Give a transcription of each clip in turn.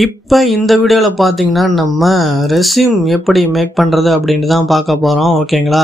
இப்போ இந்த வீடியோவில் பார்த்தீங்கன்னா நம்ம ரெஸ்யூம் எப்படி மேக் பண்ணுறது அப்படின்ட்டு தான் பார்க்க போகிறோம் ஓகேங்களா?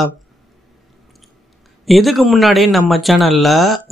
இதுக்கு முன்னாடி நம்ம சேனலில்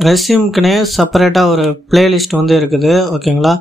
ரெஸ்யூம்க்குனே செப்பரேட்டாக ஒரு பிளேலிஸ்ட் வந்து இருக்குது ஓகேங்களா?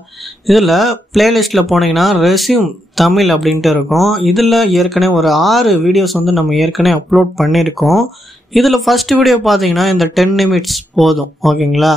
இதில் பிளேலிஸ்ட்டில் போனீங்கன்னா ரெஸ்யூம் தமிழ் அப்படின்ட்டு இருக்கும். இதில் ஏற்கனவே ஒரு ஆறு வீடியோஸ் வந்து நம்ம ஏற்கனவே அப்லோட் பண்ணியிருக்கோம். இதில் ஃபஸ்ட்டு வீடியோ பார்த்தீங்கன்னா இந்த டென் நிமிட்ஸ் போதும் ஓகேங்களா?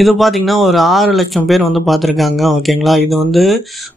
இது பார்த்தீங்கன்னா ஒரு ஆறு லட்சம் பேர் வந்து பார்த்துருக்காங்க ஓகேங்களா? இது வந்து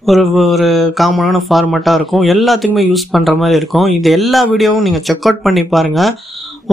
ஒரு ஒரு காமனான ஃபார்மேட்டாக இருக்கும். எல்லாத்துக்குமே யூஸ் பண்ணுற மாதிரி இருக்கும். இது எல்லா வீடியோவும் நீங்கள் செக் அவுட் பண்ணி பாருங்கள்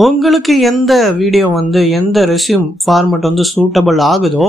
உங்களுக்கு எந்த வீடியோ வந்து எந்த ரெஸ்யூம் ஃபார்மேட் வந்து சூட்டபிள் ஆகுதோ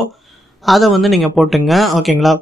அதை வந்து நீங்கள் போட்டுங்க ஓகேங்களா?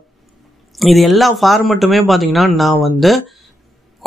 இது எல்லா ஃபார்மெட்டுமே பார்த்தீங்கன்னா நான் வந்து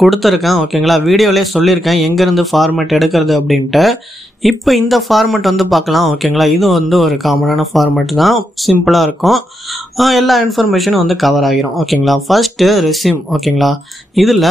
கொடுத்துருக்கேன் ஓகேங்களா? வீடியோலேயே சொல்லியிருக்கேன் எங்கேருந்து ஃபார்மேட் எடுக்கிறது அப்படின்ட்டு. இப்போ இந்த ஃபார்மேட் வந்து பார்க்கலாம் ஓகேங்களா? இது வந்து ஒரு காமனான ஃபார்மேட் தான். சிம்பிளாக இருக்கும். எல்லா இன்ஃபர்மேஷனும் வந்து கவர் ஆகிரும் ஓகேங்களா? ஃபர்ஸ்ட்டு ரெஸ்யூம் ஓகேங்களா? இதில்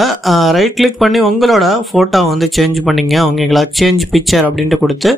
ரைட் கிளிக் பண்ணி உங்களோட ஃபோட்டோ வந்து சேஞ்ச் பண்ணிங்க ஓகேங்களா? சேஞ்ச் பிக்சர் அப்படின்ட்டு கொடுத்து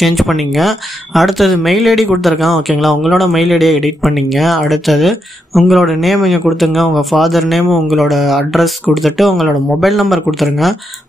சேஞ்ச் பண்ணிங்க. அடுத்தது மெயில் ஐடி கொடுத்துருக்கேன் ஓகேங்களா உங்களோட மெயில் ஐடியை எடிட் பண்ணிங்க. அடுத்தது உங்களோட நேம் இங்கே கொடுத்துங்க உங்கள் ஃபாதர் நேமு உங்களோட அட்ரஸ் கொடுத்துட்டு உங்களோட மொபைல் நம்பர் கொடுத்துருங்க.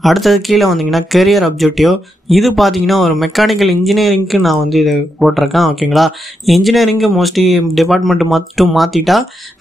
அடுத்தது கீழே வந்தீங்கன்னா கெரியர் அப்ஜெக்டிவ் இது பார்த்தீங்கன்னா ஒரு மெக்கானிக்கல் இன்ஜினியரிங்க்கு நான் வந்து இது போட்டிருக்கேன் ஓகேங்களா இன்ஜினியரிங்கு மோஸ்ட்லி டிபார்ட்மெண்ட் மட்டும் மாற்றிட்டா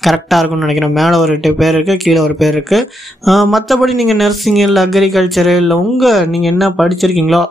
கரெக்டாக இருக்கும்னு நினைக்கிறேன். மேலே ஒரு பேர் இருக்குது கீழே ஒரு பேர் இருக்குது மற்றபடி நீங்கள் நர்சிங் இல்லை அக்ரிகல்ச்சரு இல்லை உங்கள் நீங்கள் என்ன படிச்சிருக்கீங்களோ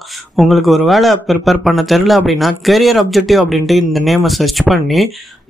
உங்களுக்கு ஒரு வேலை ப்ரிப்பேர் பண்ண தெரில அப்படின்னா கெரியர் அப்ஜெக்டிவ் அப்படின்ட்டு இந்த நேமை சர்ச் பண்ணி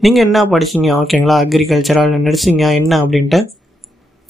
நீங்கள் என்ன படிச்சீங்க? ஓகேங்களா அக்ரிகல்ச்சரா இல்லை நர்சிங்கா என்ன அப்படின்ட்டு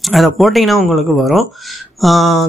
அதை போட்டிங்கன்னா உங்களுக்கு வரும்.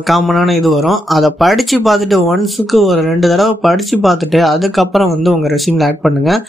காமனான இது வரும். அதை படித்து பார்த்துட்டு ஒன்ஸுக்கு ஒரு ரெண்டு தடவை படித்து பார்த்துட்டு அதுக்கப்புறம் வந்து உங்கள் ரெஸ்யூமில் ஆட் பண்ணுங்கள்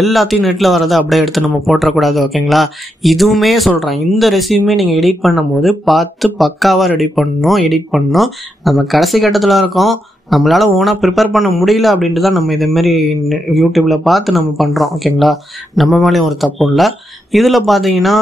எல்லாத்தையும் நெட்டில் வரதை அப்படியே எடுத்து நம்ம போட்டுறக்கூடாது ஓகேங்களா இதுவுமே சொல்கிறேன் இந்த ரெஸ்யூமே நீங்கள் எடிட் பண்ணும்போது பார்த்து பக்காவாக ரெடி பண்ணணும் எடிட் பண்ணணும். நம்ம கடைசி கட்டத்தில் இருக்கோம். நம்மளால் ஓனாக ப்ரிப்பேர் பண்ண முடியல அப்படின்ட்டு தான் நம்ம இதேமாரி யூடியூப்பில் பார்த்து நம்ம பண்ணுறோம் ஓகேங்களா நம்ம மேலேயும் ஒரு தப்பு இல்லை. இதில் பார்த்தீங்கன்னா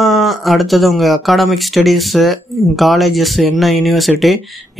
அடுத்தது உங்கள் அகாடமிக் ஸ்டடீஸு காலேஜஸ் என்ன யூனிவர்சிட்டி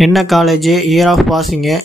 என்ன காலேஜ் இயர் ஆஃப் பாஸிங்கு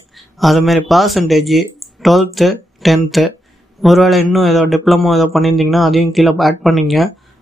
அதுமாரி பர்சன்டேஜ் டுவெல்த்து டென்த்து ஒருவேளை இன்னும் ஏதோ டிப்ளமோ ஏதோ பண்ணியிருந்தீங்கன்னா அதையும் கீழே ஆட் பண்ணிங்க.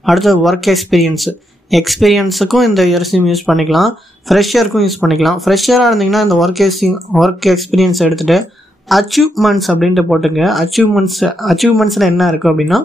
அடுத்தது ஒர்க் எக்ஸ்பீரியன்ஸு எக்ஸ்பீரியன்ஸுக்கும் இந்த ரெஸ்யூம் யூஸ் பண்ணிக்கலாம். ஃப்ரெஷருக்கும் யூஸ் பண்ணிக்கலாம். ஃப்ரெஷராக இருந்தீங்கன்னா இந்த ஒர்க் ஒர்க் எக்ஸ்பீரியன்ஸ் எடுத்துகிட்டு அச்சீவ்மெண்ட்ஸ் அப்படின்ட்டு போட்டுங்க. அச்சீவ்மெண்ட்ஸ் அச்சீவ்மெண்ட்ஸில் என்ன இருக்குது அப்படின்னா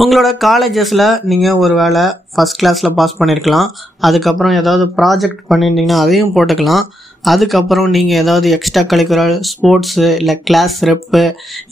உங்களோட காலேஜஸில் நீங்கள் ஒரு வேளை ஃபஸ்ட் கிளாஸில் பாஸ் பண்ணியிருக்கலாம் அதுக்கப்புறம் ஏதாவது ப்ராஜெக்ட் பண்ணியிருந்தீங்கன்னா அதையும் போட்டுக்கலாம். அதுக்கப்புறம் நீங்கள் ஏதாவது எக்ஸ்ட்ரா கரிக்குலர் ஸ்போர்ட்ஸு இல்லை கிளாஸ் ரெப்பு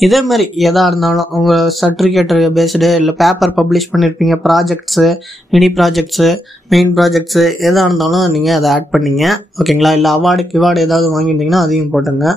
இதே மாதிரி எதாக இருந்தாலும் உங்கள் சர்டிஃபிகேட் பேஸ்டு இல்லை பேப்பர் பப்ளிஷ் பண்ணியிருப்பீங்க projects mini projects main projects எதாக இருந்தாலும் நீங்கள் அதை ஆட் பண்ணிங்க. ஓகேங்களா இல்லை அவார்டு கிவார்டு ஏதாவது வாங்கியிருந்தீங்கன்னா அதையும் போட்டுங்க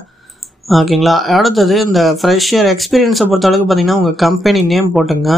ஓகேங்களா? அடுத்தது இந்த ஃப்ரெஷ்ஷியர் எக்ஸ்பீரியன்ஸை பொறுத்த அளவுக்கு பார்த்தீங்கன்னா உங்கள் கம்பெனி நேம் போட்டுங்க.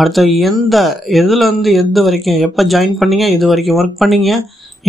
அடுத்தது எந்த எதுலேருந்து எது வரைக்கும் எப்போ ஜாயின் பண்ணீங்க இது வரைக்கும் ஒர்க் பண்ணீங்க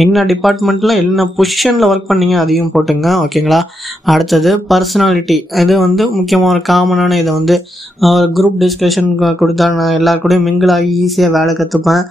என்ன டிபார்ட்மெண்ட்டில் என்ன பொசிஷனில் ஒர்க் பண்ணீங்க அதையும் போட்டுங்க ஓகேங்களா? அடுத்தது பர்சனாலிட்டி இது வந்து முக்கியமாக ஒரு காமனான இதை வந்து ஒரு குரூப் டிஸ்கஷன் கொடுத்தா நான் எல்லாருக்கூடையும் கூடயும் மிங்கிள் ஆகி ஈஸியாக வேலை கற்றுப்பேன்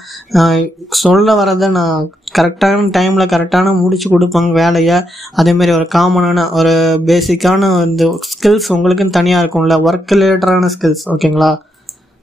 சொல்ல வரதை நான் கரெக்டான டைமில் கரெக்டான முடிச்சு கொடுப்பாங்க வேலையை. அதேமாரி ஒரு காமனான ஒரு பேசிக்கான இந்த ஸ்கில்ஸ் உங்களுக்குன்னு தனியாக இருக்கும்ல. ஒர்க் ரிலேட்டடான ஸ்கில்ஸ் ஓகேங்களா?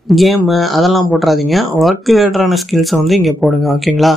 கேமு அதெல்லாம் போட்டுறாதீங்க. ஒர்க் ரிலேட்டடான ஸ்கில்ஸை வந்து இங்கே போடுங்க ஓகேங்களா?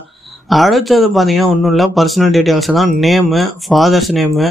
அடுத்தது பார்த்தீங்கன்னா ஒன்றும் இல்லை. பர்சனல் டீட்டெயில்ஸ் தான். Name father's name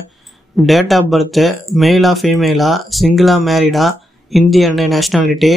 date of birth மெயிலா ஃபீமேலா சிங்கிளா மேரிடா இந்தியன் நேஷ்னாலிட்டி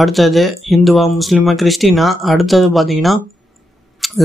அடுத்தது ஹிந்துவா முஸ்லீமா கிறிஸ்டினா. அடுத்தது பார்த்தீங்கன்னா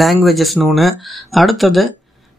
லாங்குவேஜஸ்னு ஒன்று அடுத்தது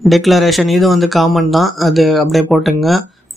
டிக்ளரேஷன் இது வந்து காமன் தான். அது அப்படியே போட்டுங்க.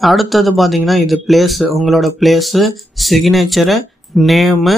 அடுத்தது பார்த்தீங்கன்னா இது பிளேஸு உங்களோட பிளேஸு சிக்னேச்சரு நேமு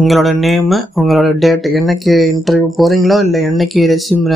உங்களோட நேமு உங்களோட டேட் என்னைக்கு இன்டர்வியூ போகிறீங்களோ இல்லை என்னைக்கு ரெசியூம்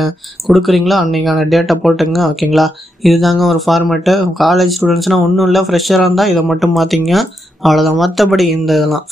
கொடுக்குறீங்களோ அன்றைக்கான டேட்டை போட்டுங்க ஓகேங்களா இதுதாங்க ஒரு ஃபார்மேட்டு காலேஜ் ஸ்டூடெண்ட்ஸ்னால் ஒன்றும் இல்லை ஃப்ரெஷராக இருந்தால் இதை மட்டும் மாற்றிங்க அவ்வளோதான் மற்றபடி இந்த இதெல்லாம்.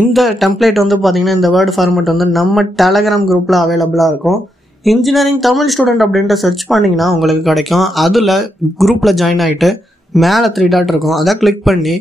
இந்த டெம்ப்ளேட் வந்து பார்த்தீங்கன்னா இந்த வேர்டு ஃபார்மேட் வந்து நம்ம டெலகிராம் குரூப்பில் அவைலபிளாக இருக்கும். இன்ஜினியரிங் தமிழ் ஸ்டூடெண்ட் அப்படின்ட்டு சர்ச் பண்ணிங்கன்னா உங்களுக்கு கிடைக்கும். அதில் குரூப்பில் ஜாயின் ஆகிட்டு மேலே த்ரீ டாட் இருக்கும். அதை கிளிக் பண்ணி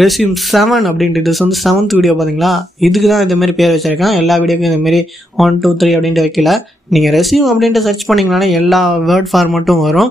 ரெசியூம் செவன் அப்படின்ட்டு. இது வந்து செவன்த் வீடியோ பார்த்தீங்களா இதுக்கு தான் இந்த மாதிரி பேர் வச்சிருக்கேன். எல்லா வீடியோக்கும் இந்த மாதிரி ஒன் டூ த்ரீ அப்படின்ட்டு வைக்கல. நீங்கள் ரெசியூம் அப்படின்ட்டு சர்ச் பண்ணிங்கனாலே எல்லா வேர்ட் ஃபார்மட்டும் வரும்.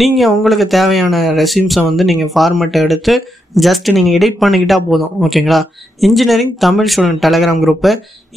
நீங்கள் உங்களுக்கு தேவையான ரெசியூம்ஸை வந்து நீங்கள் ஃபார்மெட்டை எடுத்து ஜஸ்ட் நீங்கள் எடிட் பண்ணிக்கிட்டால் போதும். ஓகேங்களா engineering Tamil student Telegram group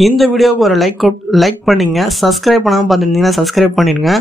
இந்த வீடியோவுக்கு ஒரு லைக் லைக் பண்ணிங்க. சப்ஸ்கிரைப் பண்ணாமல் பார்த்துருந்தீங்கன்னா சப்ஸ்கிரைப் பண்ணிடுங்க.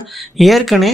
ஏற்கனவே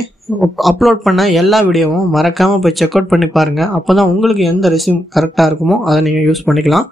அப்லோட் பண்ண எல்லா வீடியோவும் மறக்காமல் போய் செக் அவுட் பண்ணி பாருங்கள் அப்போ தான் உங்களுக்கு எந்த ரெசியூம் கரெக்டாக இருக்குமோ அதை நீங்கள் யூஸ் பண்ணிக்கலாம்.